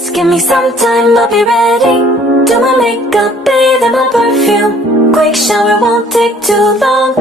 Just give me some time, I'll be ready. Do my makeup, bathe in my perfume. Quick shower won't take too long.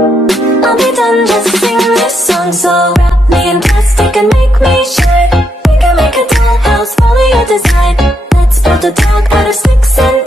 I'll be done, just sing this song. So wrap me in plastic and make me shine. We can make a dollhouse, follow your design. Let's build a dog out of sticks and